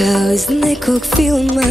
Kao iz nekog filma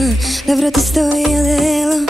Na vratu stoji odelo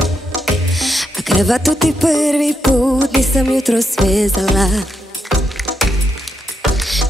A kravatu ti prvi put Nisam jutro svezala.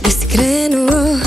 Da si krenuo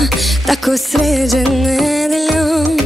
Tako sređen nedeljom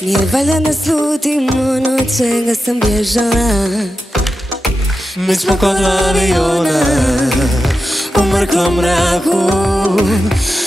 Nije valjda da slutim ono čega sam bježala. Mi smo kod aviona U mrklom mraku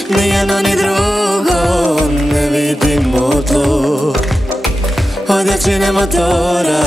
Ni jedno ni drugo Od jačine motora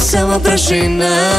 Samo prašina.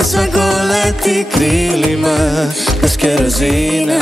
A svako leti krilima Bez kerozina.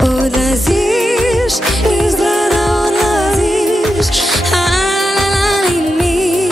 Odlaziš, izgleda odlaziš Ali mi.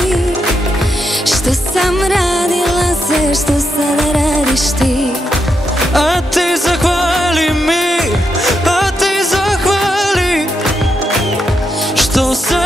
Što sam radila sve što sada radiš ti. A ti zahvali mi A ti zahvali. Što sad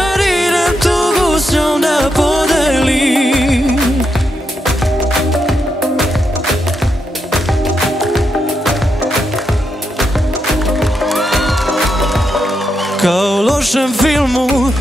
Kao u lošem filmu.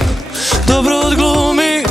Dobro odglumi.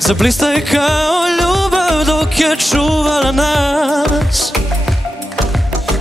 Zablistaje kao ljubav dok je čuvala nas.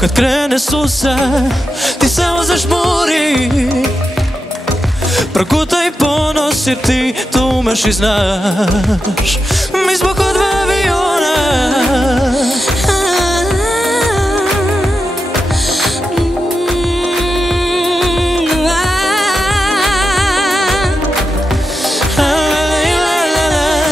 Kad krene suza ti samo zažmuri Prokutaj ponos jer ti to umeš i znaš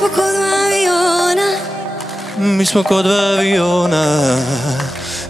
Smo kod aviona. Mi smo kod dva aviona.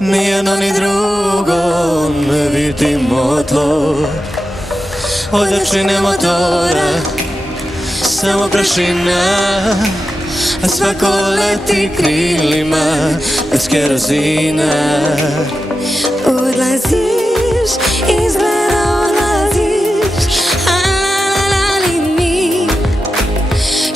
Ni jedno ni drugo Ne vidimo tlo. Od jačine motora Samo prašina. A svako leti krilima Bez kerozina. Odlaziš, izgleda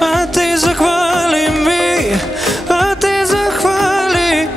A ti zahvali mi, a ti zahvali.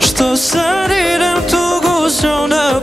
Što sad idem tugu s njom da